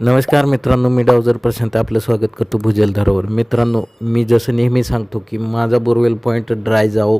नमस्कार मित्रांनो मी डावजर प्रशांत आपलं स्वागत करतो भुजलधारावर मित्रांनो मी जसं नेहमी सांगतो की माझा बोरवेल पॉईंट ड्राय जावो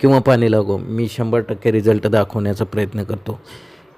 किंवा पाणी लागो मी शंभर टक्के रिझल्ट दाखवण्याचा प्रयत्न करतो.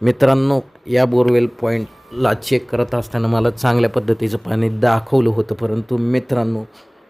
मित्रांनो या बोरवेल पॉईंटला चेक करत असताना मला चांगल्या पद्धतीचं पाणी दाखवलं होतं परंतु मित्रांनो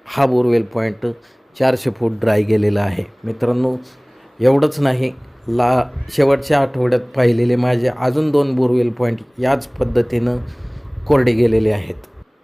हा बोरवेल पॉईंट चारशे फूट ड्राय गेलेला आहे. मित्रांनो एवढंच नाही ला शेवटच्या आठवड्यात पाहिलेले माझे अजून दोन बोरवेल पॉईंट याच पद्धतीनं कोरडे गेलेले आहेत.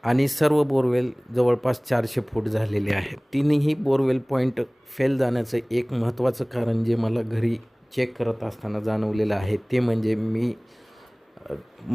आणि सर्व बोरवेल जवळपास चारशे फूट झालेले आहेत. तिन्ही बोरवेल पॉईंट फेल जाण्याचं एक महत्त्वाचं कारण जे मला घरी चेक करत असताना जाणवलेलं आहे ते म्हणजे मी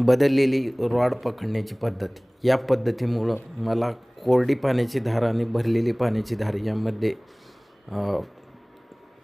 बदललेली रॉड पकडण्याची पद्धत. या पद्धतीमुळं मला कोरडी पाण्याची धार आणि भरलेली पाण्याची धार यामध्ये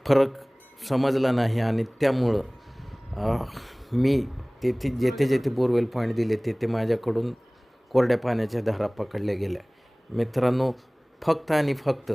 फरक समजला नाही आणि त्यामुळं मी तेथे जेथे जेथे बोरवेल पॉईंट दिले तेथे माझ्याकडून कोरड्या पाण्याच्या धारा पकडल्या गेल्या. मित्रांनो फक्त आणि फक्त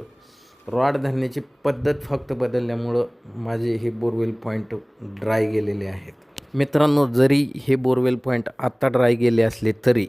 रॉड धरण्याची पद्धत फक्त बदलल्यामुळं माझे हे बोरवेल पॉईंट ड्राय गेलेले आहेत. मित्रांनो जरी हे बोरवेल पॉईंट आत्ता ड्राय गेले असले तरी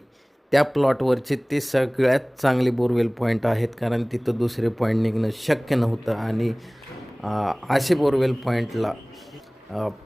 त्या प्लॉटवरचे ते सगळ्यात चांगले बोरवेल पॉईंट आहेत कारण तिथं दुसरे पॉईंट निघणं शक्य नव्हतं. आणि असे बोरवेल पॉईंटला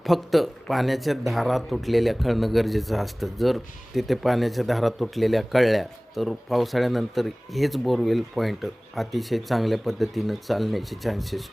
फक्त पाण्याच्या धारा तुटलेल्या कळणं गरजेचं असतं. जर तिथे पाण्याच्या धारा तुटलेल्या कळल्या तर पावसाळ्यानंतर हेच बोरवेल पॉईंट अतिशय चांगल्या पद्धतीनं चालण्याचे चान्सेस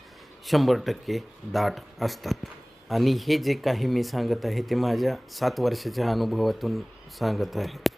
शंभर टक्के दाट असतात. आणि हे जे काही मी सांगत आहे ते माझ्या सात वर्षाच्या अनुभवातून सांगत आहे.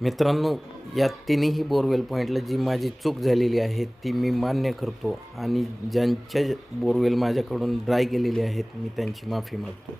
मित्रांनो या तिन्ही बोरवेल पॉईंटला जी माझी चूक झालेली आहे ती मी मान्य करतो आणि ज्यांच्या बोरवेल माझ्याकडून ड्राय गेलेले आहेत मी त्यांची माफी मागतो.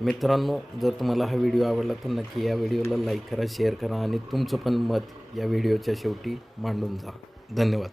मित्रांनो जर तुम्हाला हा व्हिडिओ आवडला तर नक्की या व्हिडिओला लाईक करा शेअर करा आणि तुमचं पण मत या व्हिडिओच्या शेवटी मांडून जा. धन्यवाद.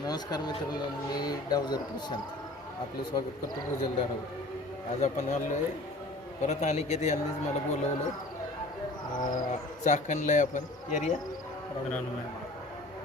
नमस्कार मित्रांनो मी डावजर प्रशांत. आपलं स्वागत करतो भोजनदारावर आज आपण आलो आहे परत अनिकेत यांनीच मला बोलवलं. चाकणला आहे आपण. एरिया?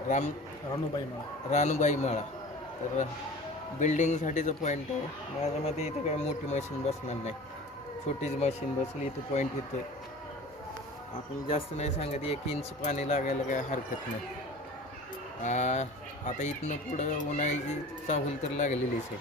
राम रानूबाई मला रानूबाई माळा. तर बिल्डिंगसाठीचं पॉईंट आहे माझ्या मते इथं काय मोठी मशीन बसणार नाही. छोटीच मशीन बसली इथं पॉईंट इथं आपण जास्त नाही सांगत एक इंच पाणी लागायला काय हरकत नाही. आ, आता इथनं पुढं उन्हाळ्याची चाहूल तर लागलेलीच आहे.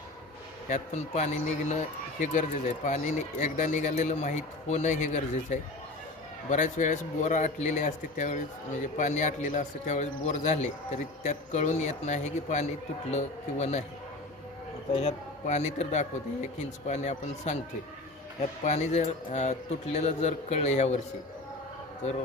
त्यात पण पाणी निघणं हे गरजेचं आहे. पाणी नि एकदा निघालेलं माहीत होणं हे गरजेचं आहे. बऱ्याच वेळेस बोर आटलेले असते त्यावेळेस म्हणजे पाणी आटलेलं असते त्यावेळेस बोर झाले तरी त्यात कळून येत नाही की पाणी तुटलं किंवा नाही. आता ह्यात पाणी तर दाखवते एक इंच पाणी आपण सांगतोय. ह्यात पाणी जर तुटलेलं जर कळलं ह्यावर्षी तर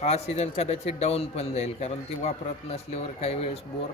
हा सीझन कदाचित डाऊन पण जाईल कारण ती वापरात नसल्यावर काही वेळेस बोर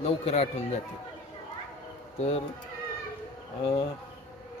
लवकर आटून जाते. तर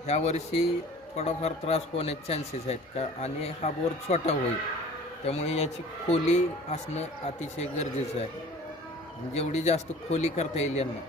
ह्या वर्षी थोडाफार त्रास होण्याचे चान्सेस आहेत का? आणि हा बोर छोटा होईल. त्यामुळे याची खोली असणं अतिशय गरजेचं आहे. जेवढी जास्त खोली करता येईल यांना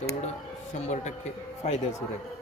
तेवढं शंभर टक्के फायद्याचं राहील.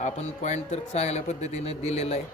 आपण पॉईंट तर चांगल्या पद्धतीनं दिलेला आहे.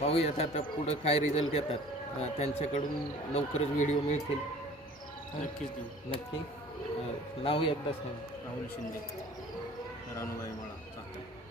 पाहूयात आता पुढं काय रिझल्ट येतात. त्यांच्याकडून लवकरच व्हिडिओ मिळतील. नक्कीच नक्की. नाव एकदा सांग. राहुल शिंदे. रानूबाई मळा. चाकण